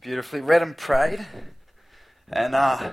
beautifully read and prayed. And uh,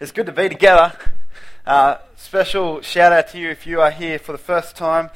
it's good to be together. Uh, special shout out to you if you are here for the first time.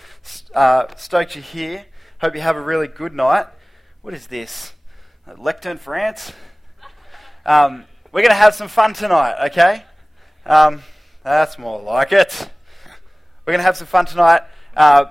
Uh, stoked you're here. Hope you have a really good night. What is this? A lectern for ants? Um, we're going to have some fun tonight, okay? Um, that's more like it. We're going to have some fun tonight. Uh,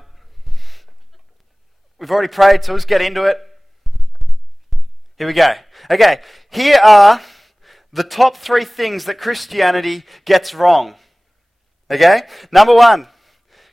we've already prayed, so let's get into it. Here we go. Okay, here are the top three things that Christianity gets wrong. Okay? Number one,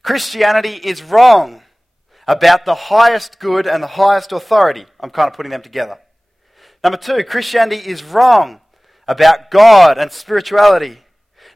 Christianity is wrong about the highest good and the highest authority. I'm kind of putting them together. Number two, Christianity is wrong about God and spirituality.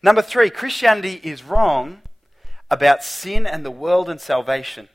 Number three, Christianity is wrong about sin and the world and salvation.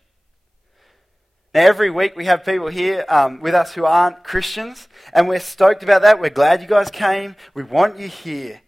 Now, every week we have people here um, with us who aren't Christians, and we're stoked about that. We're glad you guys came. We want you here.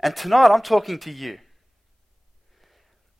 And tonight I'm talking to you.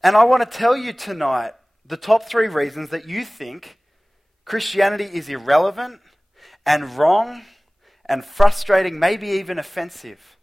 And I want to tell you tonight the top three reasons that you think Christianity is irrelevant and wrong and frustrating, maybe even offensive.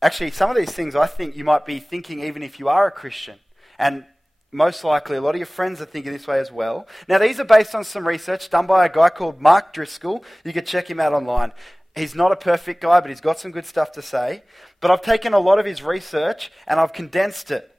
Actually, some of these things I think you might be thinking even if you are a Christian. And most likely a lot of your friends are thinking this way as well. Now, these are based on some research done by a guy called Mark Driscoll. You can check him out online. He's not a perfect guy, but he's got some good stuff to say. But I've taken a lot of his research and I've condensed it.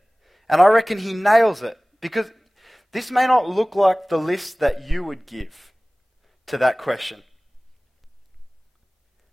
And I reckon he nails it because this may not look like the list that you would give to that question.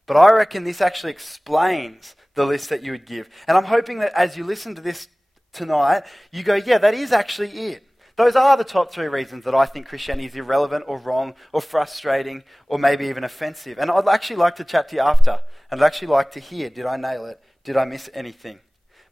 But I reckon this actually explains the list that you would give. And I'm hoping that as you listen to this tonight, you go, yeah, that is actually it. Those are the top three reasons that I think Christianity is irrelevant or wrong or frustrating or maybe even offensive. And I'd actually like to chat to you after. And I'd actually like to hear did I nail it? Did I miss anything?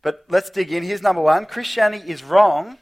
But let's dig in. Here's number one Christianity is wrong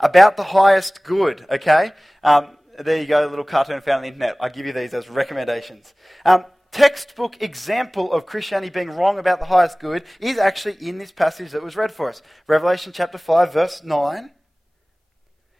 about the highest good, okay? Um, there you go, a little cartoon found on the internet. I give you these as recommendations. Um, textbook example of Christianity being wrong about the highest good is actually in this passage that was read for us. Revelation chapter 5, verse 9.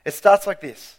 It starts like this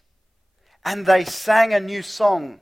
And they sang a new song.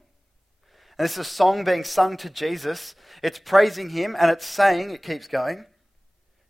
And this is a song being sung to Jesus. It's praising him and it's saying, it keeps going,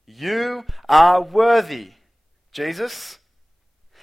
You are worthy, Jesus.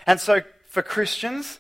And so for Christians,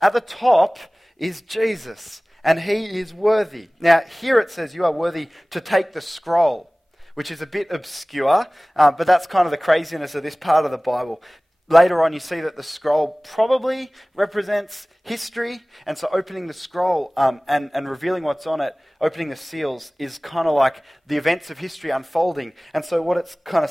at the top is Jesus and he is worthy. Now, here it says you are worthy to take the scroll, which is a bit obscure, uh, but that's kind of the craziness of this part of the Bible. Later on, you see that the scroll probably represents history, and so opening the scroll um, and, and revealing what's on it, opening the seals, is kind of like the events of history unfolding. And so, what it's kind of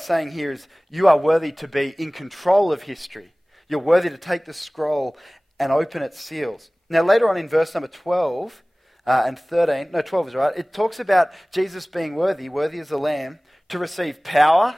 saying here is you are worthy to be in control of history. You're worthy to take the scroll and open its seals. Now, later on in verse number 12 uh, and 13, no, 12 is right, it talks about Jesus being worthy, worthy as a lamb, to receive power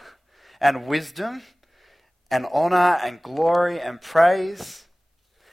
and wisdom and honor and glory and praise.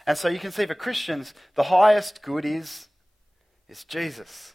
And so you can see for Christians, the highest good is, is Jesus.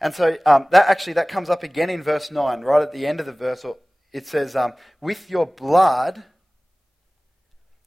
And so um, that actually that comes up again in verse 9, right at the end of the verse. It says, um, With your blood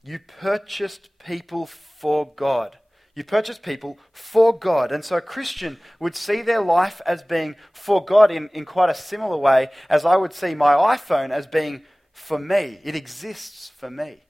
you purchased people for God you purchase people for God. And so a Christian would see their life as being for God in, in quite a similar way as I would see my iPhone as being for me. It exists for me.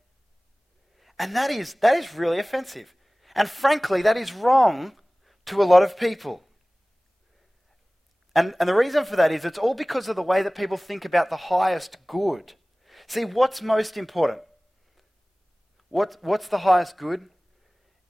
And that is, that is really offensive. And frankly, that is wrong to a lot of people. And, and the reason for that is it's all because of the way that people think about the highest good. See, what's most important? What, what's the highest good?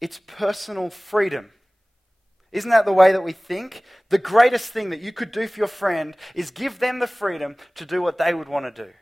It's personal freedom. Isn't that the way that we think? The greatest thing that you could do for your friend is give them the freedom to do what they would want to do.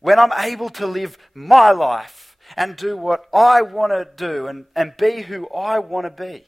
When I'm able to live my life and do what I want to do and, and be who I want to be,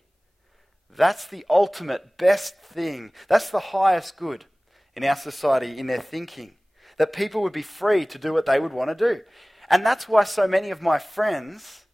that's the ultimate best thing. That's the highest good in our society, in their thinking. That people would be free to do what they would want to do. And that's why so many of my friends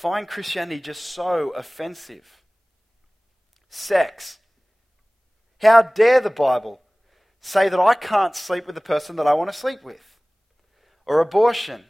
find Christianity just so offensive. Sex. How dare the Bible say that I can't sleep with the person that I want to sleep with? Or abortion.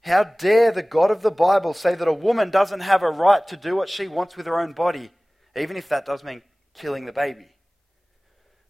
How dare the God of the Bible say that a woman doesn't have a right to do what she wants with her own body, even if that does mean killing the baby.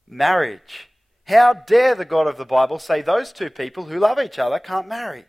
Marriage. How dare the God of the Bible say those two people who love each other can't marry?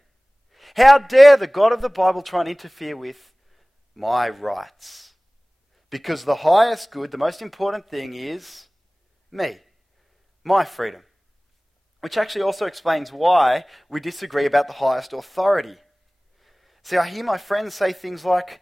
How dare the God of the Bible try and interfere with my rights? Because the highest good, the most important thing is me, my freedom. Which actually also explains why we disagree about the highest authority. See, I hear my friends say things like,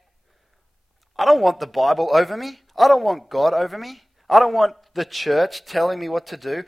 I don't want the Bible over me. I don't want God over me. I don't want the church telling me what to do.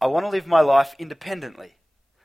I want to live my life independently.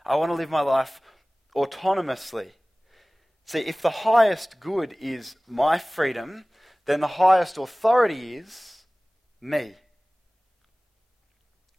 I want to live my life autonomously. See, if the highest good is my freedom, then the highest authority is me.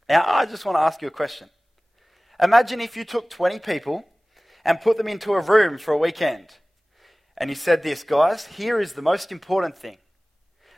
Now, I just want to ask you a question. Imagine if you took 20 people and put them into a room for a weekend. And you said this, guys, here is the most important thing.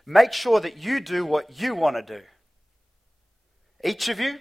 Make sure that you do what you want to do. Each of you,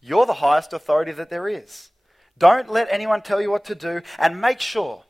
you're the highest authority that there is. Don't let anyone tell you what to do, and make sure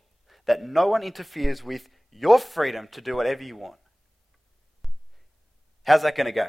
that no one interferes with your freedom to do whatever you want. How's that going to go?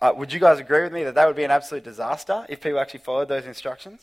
Uh, would you guys agree with me that that would be an absolute disaster if people actually followed those instructions?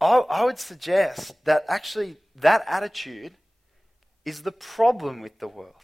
I, I would suggest that actually that attitude is the problem with the world.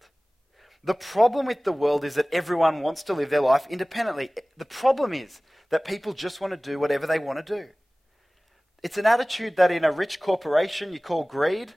The problem with the world is that everyone wants to live their life independently. The problem is that people just want to do whatever they want to do. It's an attitude that in a rich corporation you call greed,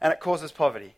and it causes poverty.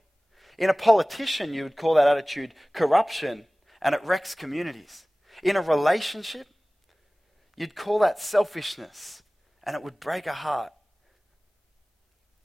In a politician, you would call that attitude corruption, and it wrecks communities. In a relationship, you'd call that selfishness, and it would break a heart.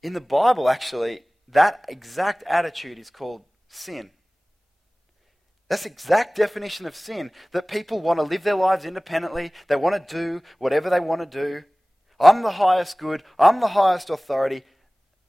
In the Bible, actually, that exact attitude is called sin. That's exact definition of sin that people want to live their lives independently. They want to do whatever they want to do. I'm the highest good. I'm the highest authority.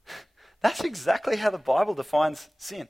That's exactly how the Bible defines sin.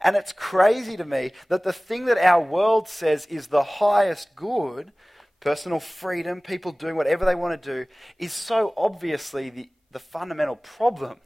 And it's crazy to me that the thing that our world says is the highest good, personal freedom, people doing whatever they want to do, is so obviously the, the fundamental problem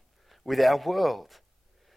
with our world.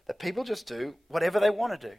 That people just do whatever they want to do.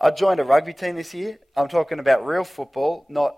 I joined a rugby team this year. I'm talking about real football, not,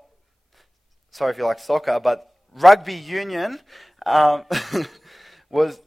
sorry if you like soccer, but rugby union um, was,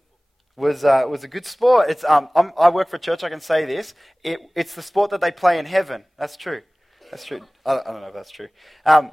was, uh, was a good sport. It's, um, i work for a church, I can say this. It, it's the sport that they play in heaven. That's true. That's true. I, I don't know if that's true. Um,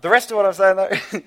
the rest of what I'm saying, though,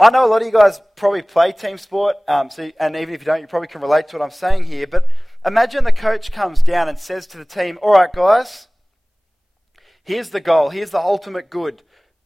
I know a lot of you guys probably play team sport, um, so, and even if you don't, you probably can relate to what I'm saying here. But Imagine the coach comes down and says to the team, All right, guys, here's the goal, here's the ultimate good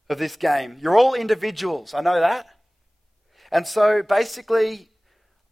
of this game. You're all individuals, I know that. And so basically,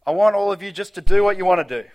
I want all of you just to do what you want to do.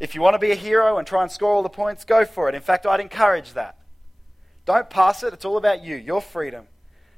If you want to be a hero and try and score all the points, go for it. In fact, I'd encourage that. Don't pass it, it's all about you, your freedom.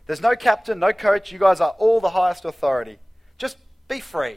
There's no captain, no coach. You guys are all the highest authority. Just be free.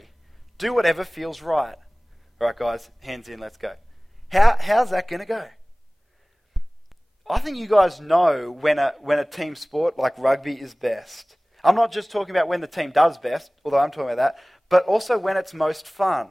Do whatever feels right. All right, guys, hands in, let's go. How, how's that going to go? I think you guys know when a, when a team sport like rugby is best. I'm not just talking about when the team does best, although I'm talking about that, but also when it's most fun.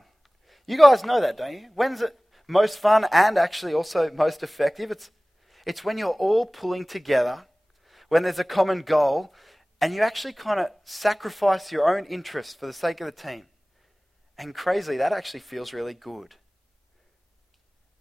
You guys know that, don't you? When's it most fun and actually also most effective? It's, it's when you're all pulling together, when there's a common goal, and you actually kind of sacrifice your own interests for the sake of the team. And crazily, that actually feels really good.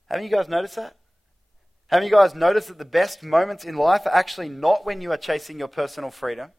Haven't you guys noticed that? Haven't you guys noticed that the best moments in life are actually not when you are chasing your personal freedom,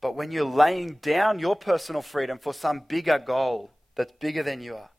but when you're laying down your personal freedom for some bigger goal that's bigger than you are?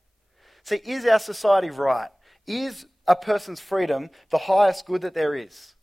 See, is our society right? Is a person's freedom the highest good that there is?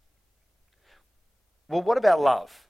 Well, what about love?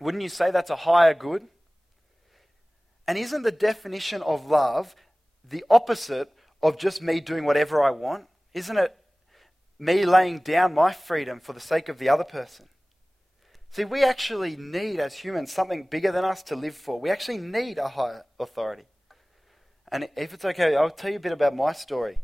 Wouldn't you say that's a higher good? And isn't the definition of love the opposite of just me doing whatever I want? Isn't it me laying down my freedom for the sake of the other person? See, we actually need, as humans, something bigger than us to live for. We actually need a higher authority. And if it's okay, I'll tell you a bit about my story.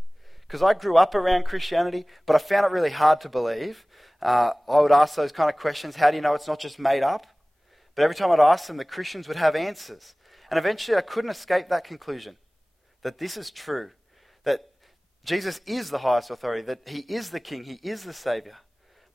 Because I grew up around Christianity, but I found it really hard to believe. Uh, I would ask those kind of questions how do you know it's not just made up? But every time I'd ask them, the Christians would have answers. And eventually I couldn't escape that conclusion that this is true. That Jesus is the highest authority, that he is the king, he is the savior.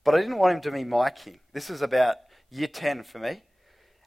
But I didn't want him to be my king. This was about year 10 for me.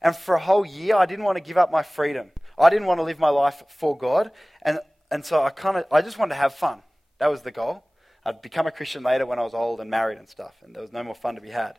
And for a whole year, I didn't want to give up my freedom. I didn't want to live my life for God. And, and so I kind of, I just wanted to have fun. That was the goal. I'd become a Christian later when I was old and married and stuff, and there was no more fun to be had.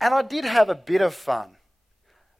And I did have a bit of fun,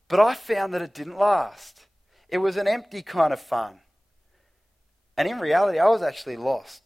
but I found that it didn't last. It was an empty kind of fun. And in reality, I was actually lost.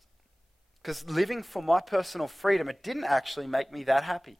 Because living for my personal freedom, it didn't actually make me that happy.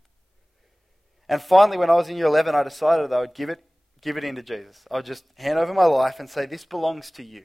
And finally, when I was in year 11, I decided that I would give it, give it into Jesus. I would just hand over my life and say, This belongs to you.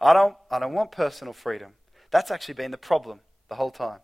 I don't, I don't want personal freedom. That's actually been the problem the whole time.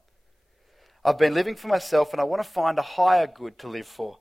I've been living for myself and I want to find a higher good to live for.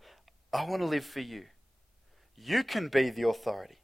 I want to live for you. You can be the authority.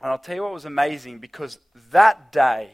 And I'll tell you what was amazing because that day,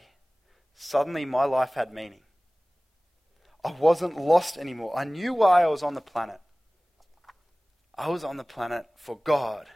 suddenly my life had meaning. I wasn't lost anymore. I knew why I was on the planet. I was on the planet for God,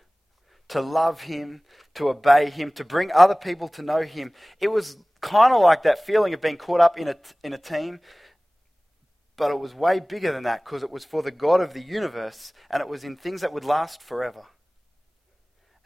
to love Him, to obey Him, to bring other people to know Him. It was kind of like that feeling of being caught up in a, in a team, but it was way bigger than that because it was for the God of the universe and it was in things that would last forever.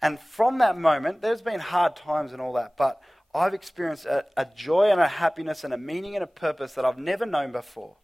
And from that moment, there's been hard times and all that, but I've experienced a, a joy and a happiness and a meaning and a purpose that I've never known before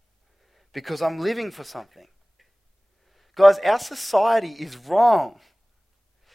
because I'm living for something. Guys, our society is wrong.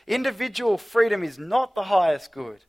Individual freedom is not the highest good.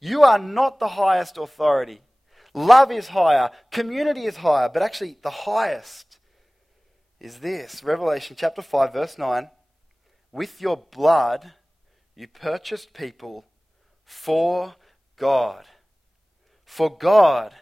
You are not the highest authority. Love is higher, community is higher, but actually, the highest is this Revelation chapter 5, verse 9. With your blood, you purchased people for God. For God,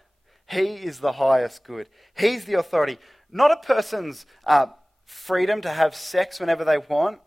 He is the highest good. He's the authority. Not a person's uh, freedom to have sex whenever they want,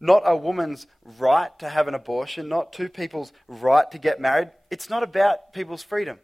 not a woman's right to have an abortion, not two people's right to get married. It's not about people's freedom.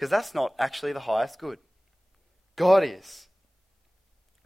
Because that's not actually the highest good. God is.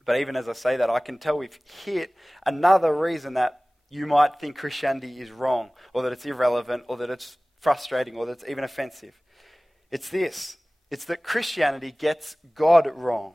But even as I say that, I can tell we've hit another reason that you might think Christianity is wrong, or that it's irrelevant, or that it's frustrating, or that it's even offensive. It's this it's that Christianity gets God wrong.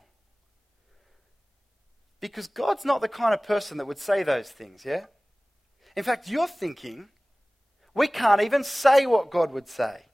Because God's not the kind of person that would say those things, yeah? In fact, you're thinking we can't even say what God would say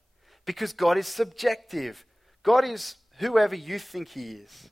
because God is subjective. God is whoever you think He is.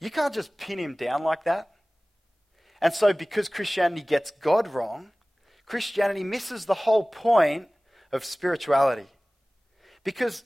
You can't just pin Him down like that. And so, because Christianity gets God wrong, Christianity misses the whole point of spirituality. Because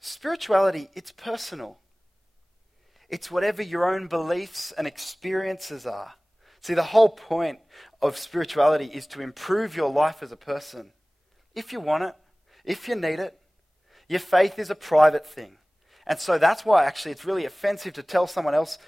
spirituality, it's personal. It's whatever your own beliefs and experiences are. See, the whole point of spirituality is to improve your life as a person. If you want it, if you need it, your faith is a private thing. And so that's why actually it's really offensive to tell someone else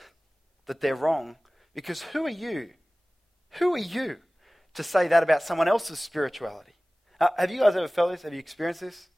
that they're wrong. Because who are you? Who are you to say that about someone else's spirituality? Uh, have you guys ever felt this? Have you experienced this?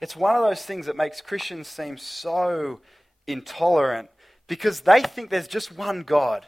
It's one of those things that makes Christians seem so intolerant because they think there's just one God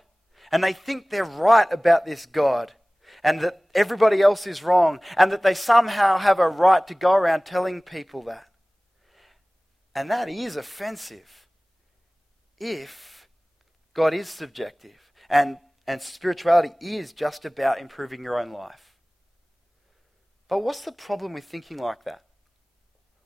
and they think they're right about this God and that everybody else is wrong and that they somehow have a right to go around telling people that. And that is offensive if God is subjective and, and spirituality is just about improving your own life. But what's the problem with thinking like that?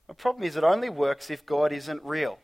The problem is it only works if God isn't real.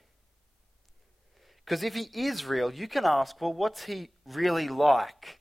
Because if he is real, you can ask, well, what's he really like?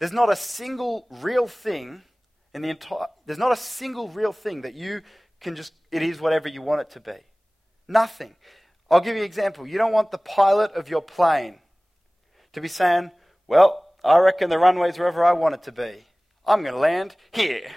There's not a single real thing in the entire there's not a single real thing that you can just it is whatever you want it to be. Nothing. I'll give you an example. You don't want the pilot of your plane to be saying, Well, I reckon the runway's wherever I want it to be. I'm going to land here.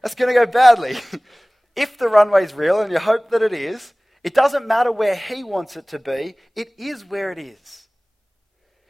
That's going to go badly. if the runway's real, and you hope that it is, it doesn't matter where he wants it to be, it is where it is.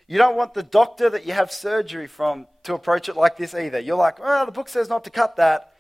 You don't want the doctor that you have surgery from to approach it like this either. You're like, oh, the book says not to cut that.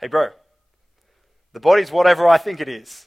Hey, bro, the body's whatever I think it is.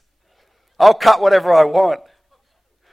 I'll cut whatever I want.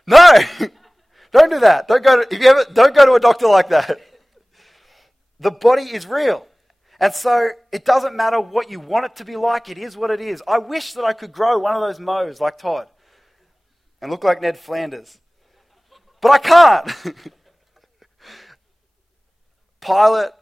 No, don't do that. Don't go to, if you ever, don't go to a doctor like that. The body is real. And so it doesn't matter what you want it to be like, it is what it is. I wish that I could grow one of those mows like Todd and look like Ned Flanders. But I can't. Pilot,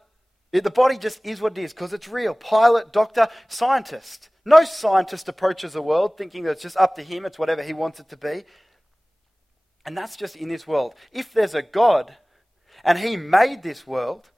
the body just is what it is because it's real. Pilot, doctor, scientist. No scientist approaches the world thinking that it's just up to him, it's whatever he wants it to be. And that's just in this world. If there's a God and he made this world,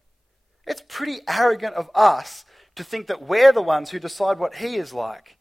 it's pretty arrogant of us to think that we're the ones who decide what He is like.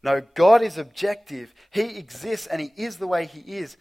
No, God is objective. He exists and He is the way He is.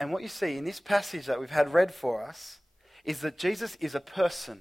And what you see in this passage that we've had read for us is that Jesus is a person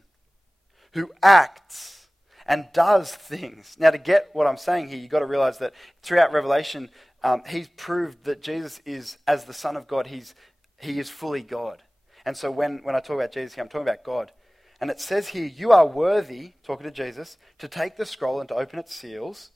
who acts and does things. Now, to get what I'm saying here, you've got to realize that throughout Revelation, um, he's proved that Jesus is, as the Son of God, he's, he is fully God. And so when, when I talk about Jesus here, I'm talking about God. And it says here, You are worthy, talking to Jesus, to take the scroll and to open its seals,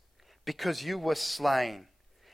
because you were slain.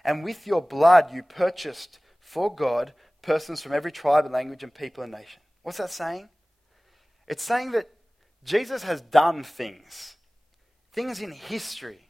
And with your blood you purchased for God persons from every tribe and language and people and nation. What's that saying? It's saying that Jesus has done things, things in history.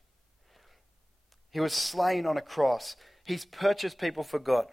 He was slain on a cross, He's purchased people for God.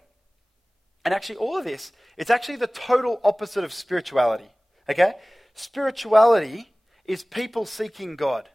And actually, all of this, it's actually the total opposite of spirituality. Okay? Spirituality is people seeking God.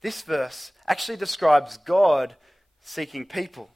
This verse actually describes God seeking people.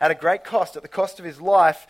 At a great cost, at the cost of his life,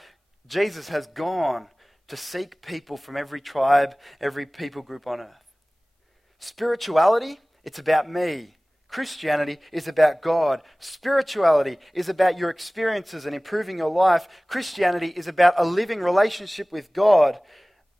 Jesus has gone to seek people from every tribe, every people group on earth. Spirituality, it's about me. Christianity is about God. Spirituality is about your experiences and improving your life. Christianity is about a living relationship with God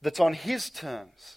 that's on His terms.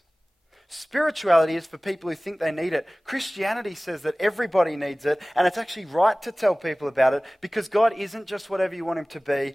Spirituality is for people who think they need it. Christianity says that everybody needs it, and it's actually right to tell people about it because God isn't just whatever you want Him to be.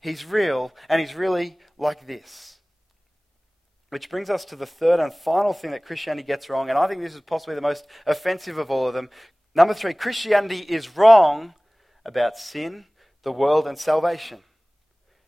He's real, and He's really like this. Which brings us to the third and final thing that Christianity gets wrong, and I think this is possibly the most offensive of all of them. Number three, Christianity is wrong about sin, the world, and salvation.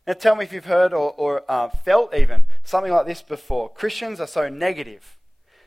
Now, tell me if you've heard or, or uh, felt even something like this before. Christians are so negative.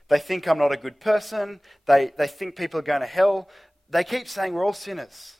They think I'm not a good person. They, they think people are going to hell. They keep saying we're all sinners.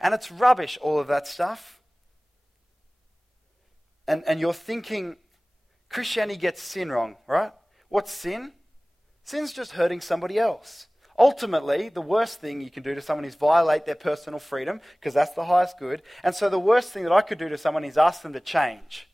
And it's rubbish, all of that stuff. And, and you're thinking Christianity gets sin wrong, right? What's sin? Sin's just hurting somebody else. Ultimately, the worst thing you can do to someone is violate their personal freedom, because that's the highest good. And so, the worst thing that I could do to someone is ask them to change.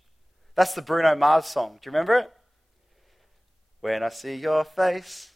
That's the Bruno Mars song. Do you remember it? When I see your face.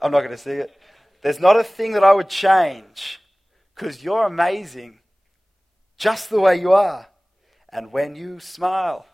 I'm not going to see it. There's not a thing that I would change, because you're amazing just the way you are. And when you smile,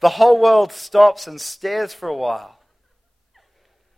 the whole world stops and stares for a while.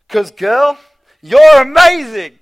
Because, girl, you're amazing.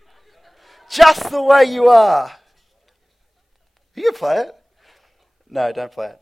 Just the way you are. You can play it. No, don't play it.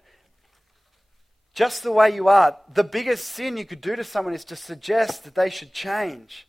Just the way you are. The biggest sin you could do to someone is to suggest that they should change.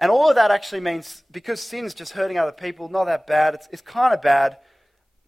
And all of that actually means because sin's just hurting other people, not that bad. It's, it's kind of bad,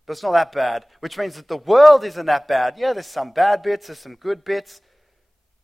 but it's not that bad. Which means that the world isn't that bad. Yeah, there's some bad bits, there's some good bits.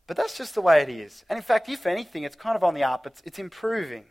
But that's just the way it is. And in fact, if anything, it's kind of on the up, it's, it's improving.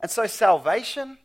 And so, salvation,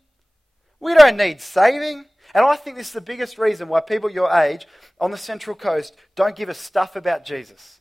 we don't need saving. And I think this is the biggest reason why people your age on the Central Coast don't give a stuff about Jesus.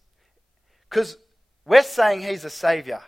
Because we're saying he's a savior.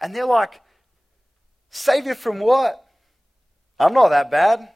And they're like, Savior from what? I'm not that bad.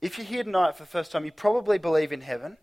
If you're here tonight for the first time, you probably believe in heaven,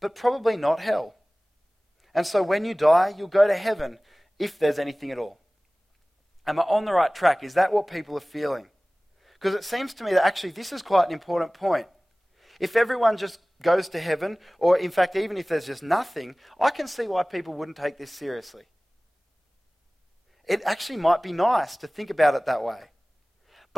but probably not hell. And so when you die, you'll go to heaven if there's anything at all. Am I on the right track? Is that what people are feeling? Because it seems to me that actually this is quite an important point. If everyone just goes to heaven, or in fact, even if there's just nothing, I can see why people wouldn't take this seriously. It actually might be nice to think about it that way.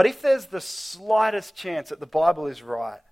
But if there's the slightest chance that the Bible is right,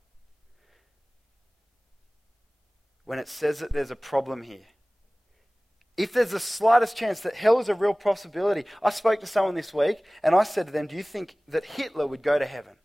when it says that there's a problem here, if there's the slightest chance that hell is a real possibility, I spoke to someone this week and I said to them, Do you think that Hitler would go to heaven?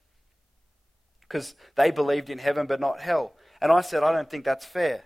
Because they believed in heaven but not hell. And I said, I don't think that's fair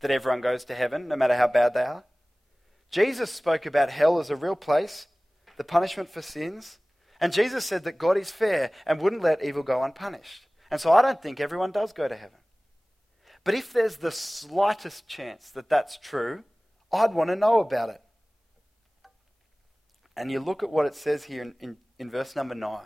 that everyone goes to heaven, no matter how bad they are. Jesus spoke about hell as a real place, the punishment for sins. And Jesus said that God is fair and wouldn't let evil go unpunished. And so I don't think everyone does go to heaven. But if there's the slightest chance that that's true, I'd want to know about it. And you look at what it says here in, in, in verse number 9.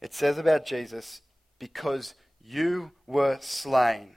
It says about Jesus, because you were slain.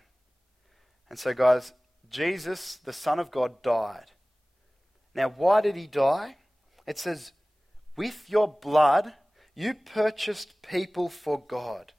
And so, guys, Jesus, the Son of God, died. Now, why did he die? It says, with your blood, you purchased people for God.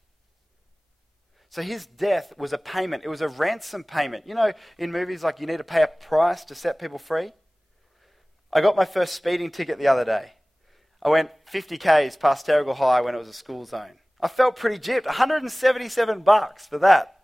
So his death was a payment. It was a ransom payment. You know, in movies, like you need to pay a price to set people free. I got my first speeding ticket the other day. I went 50 k's past Terrigal High when it was a school zone. I felt pretty gypped. 177 bucks for that.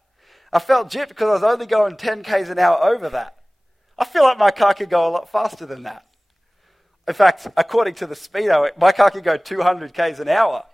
I felt gypped because I was only going 10 k's an hour over that. I feel like my car could go a lot faster than that. In fact, according to the speedo, my car could go 200 k's an hour.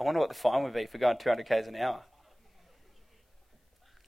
I wonder what the fine would be for going 200 k's an hour.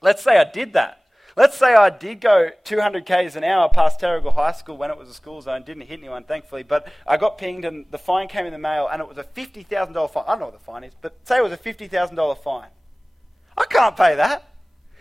Let's say I did that. Let's say I did go 200 k's an hour past Terrigal High School when it was a school zone, didn't hit anyone, thankfully, but I got pinged and the fine came in the mail and it was a $50,000 fine. I don't know what the fine is, but say it was a $50,000 fine. I can't pay that.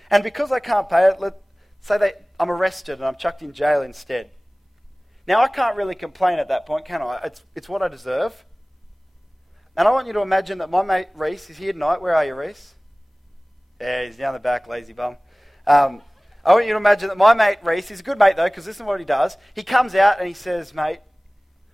And because I can't pay it, let's say that I'm arrested and I'm chucked in jail instead. Now, I can't really complain at that point, can I? It's, it's what I deserve. And I want you to imagine that my mate Reese is here tonight. Where are you, Reese? Yeah, he's down the back, lazy bum. Um, I want you to imagine that my mate Reese, he's a good mate though, because this is what he does. He comes out and he says, Mate,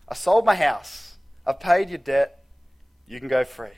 I sold my house. I've paid your debt. You can go free.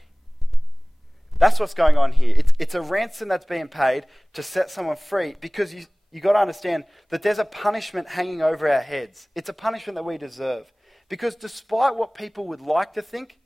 That's what's going on here. It's, it's a ransom that's being paid to set someone free because you, you've got to understand that there's a punishment hanging over our heads. It's a punishment that we deserve. Because despite what people would like to think,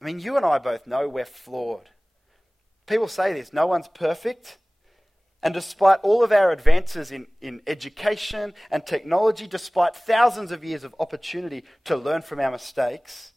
I mean, you and I both know we're flawed. People say this no one's perfect. And despite all of our advances in, in education and technology, despite thousands of years of opportunity to learn from our mistakes,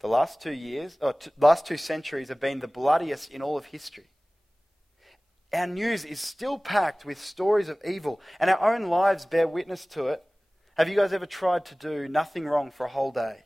the last two years, or t- last two centuries have been the bloodiest in all of history. Our news is still packed with stories of evil, and our own lives bear witness to it. Have you guys ever tried to do nothing wrong for a whole day?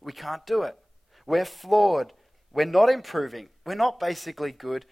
We can't do it. We're flawed. We're not improving. We're not basically good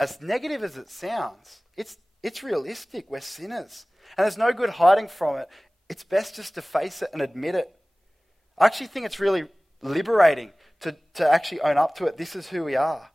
as negative as it sounds, it's, it's realistic. We're sinners. And there's no good hiding from it. It's best just to face it and admit it. I actually think it's really liberating to, to actually own up to it. This is who we are.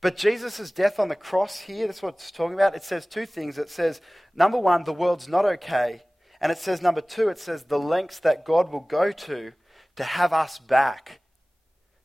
But Jesus' death on the cross here, that's what it's talking about. It says two things. It says, number one, the world's not okay. And it says, number two, it says the lengths that God will go to to have us back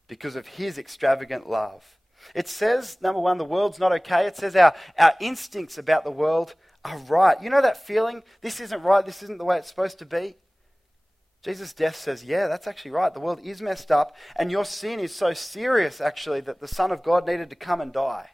because of his extravagant love. It says, number one, the world's not okay. It says our, our instincts about the world are right. You know that feeling? This isn't right. This isn't the way it's supposed to be. Jesus' death says, yeah, that's actually right. The world is messed up, and your sin is so serious, actually, that the Son of God needed to come and die.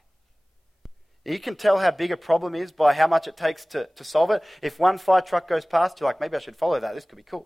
You can tell how big a problem is by how much it takes to, to solve it. If one fire truck goes past, you're like, maybe I should follow that. This could be cool.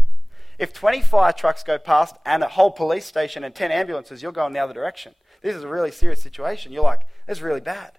If 20 fire trucks go past and a whole police station and 10 ambulances, you're going the other direction this is a really serious situation. You're like, that's really bad.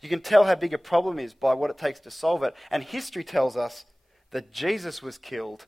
You can tell how big a problem is by what it takes to solve it. And history tells us that Jesus was killed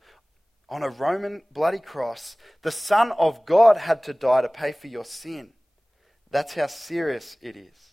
on a Roman bloody cross. The Son of God had to die to pay for your sin. That's how serious it is.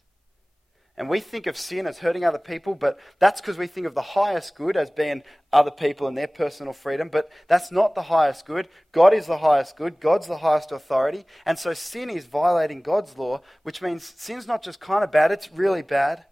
And we think of sin as hurting other people, but that's because we think of the highest good as being other people and their personal freedom. But that's not the highest good. God is the highest good. God's the highest authority. And so sin is violating God's law, which means sin's not just kind of bad, it's really bad.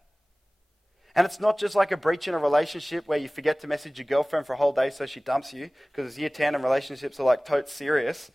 And it's not just like a breach in a relationship where you forget to message your girlfriend for a whole day so she dumps you, because it's year 10 and relationships are like totes serious.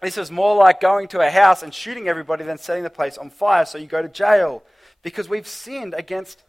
This is more like going to a house and shooting everybody than setting the place on fire, so you go to jail. Because we've sinned against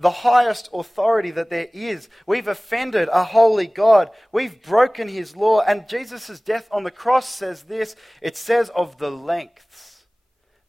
the highest authority that there is. We've offended a holy God. We've broken his law. And Jesus' death on the cross says this it says of the lengths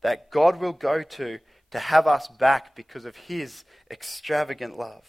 that God will go to to have us back because of his extravagant love.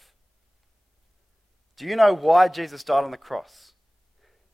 Do you know why Jesus died on the cross?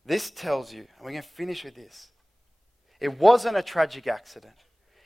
This tells you, and we're going to finish with this. It wasn't a tragic accident.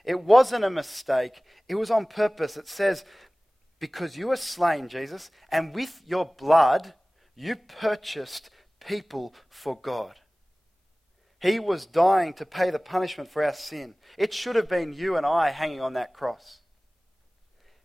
It wasn't a mistake. It was on purpose. It says because you were slain, Jesus, and with your blood you purchased people for God. He was dying to pay the punishment for our sin. It should have been you and I hanging on that cross.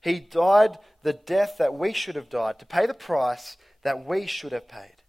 He died the death that we should have died to pay the price that we should have paid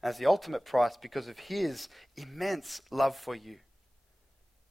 as the ultimate price because of his immense love for you.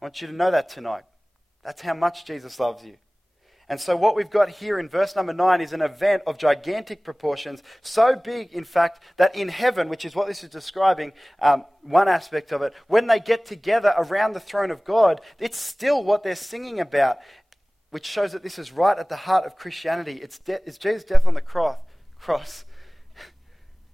I want you to know that tonight. That's how much Jesus loves you. And so, what we've got here in verse number 9 is an event of gigantic proportions, so big, in fact, that in heaven, which is what this is describing, um, one aspect of it, when they get together around the throne of God, it's still what they're singing about, which shows that this is right at the heart of Christianity. It's, de- it's Jesus' death on the cross. cross.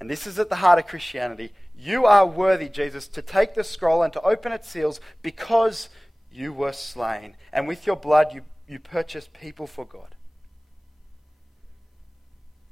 and this is at the heart of Christianity. You are worthy, Jesus, to take the scroll and to open its seals because you were slain. And with your blood, you, you purchased people for God.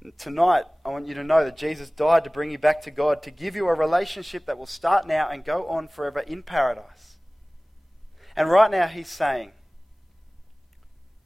And tonight, I want you to know that Jesus died to bring you back to God, to give you a relationship that will start now and go on forever in paradise. And right now, He's saying,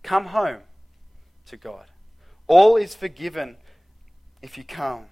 Come home to God. All is forgiven if you come.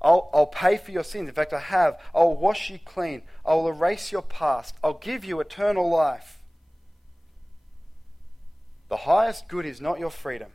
I'll, I'll pay for your sins. In fact, I have. I'll wash you clean. I'll erase your past. I'll give you eternal life. The highest good is not your freedom.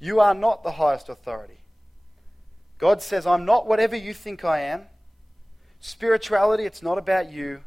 You are not the highest authority. God says, I'm not whatever you think I am. Spirituality, it's not about you.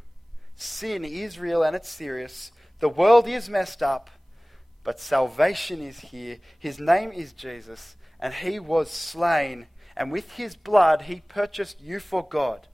Sin is real and it's serious. The world is messed up, but salvation is here. His name is Jesus, and he was slain and with his blood he purchased you for God.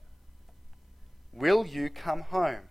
Will you come home?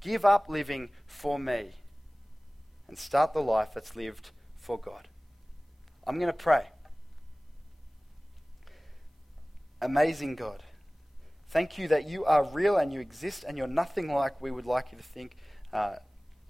Give up living for me and start the life that's lived for God. I'm going to pray. Amazing God. Thank you that you are real and you exist and you're nothing like we would like you to think. Uh,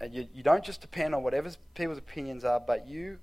you, you don't just depend on whatever people's opinions are, but you,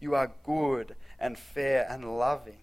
you are good and fair and loving.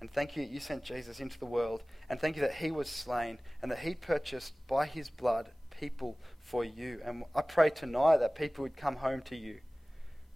And thank you that you sent Jesus into the world. And thank you that he was slain and that he purchased by his blood people for you. And I pray tonight that people would come home to you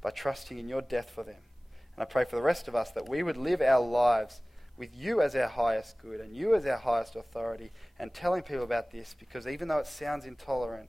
by trusting in your death for them. And I pray for the rest of us that we would live our lives with you as our highest good and you as our highest authority and telling people about this because even though it sounds intolerant,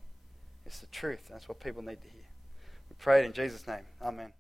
it's the truth. That's what people need to hear. We pray it in Jesus' name. Amen.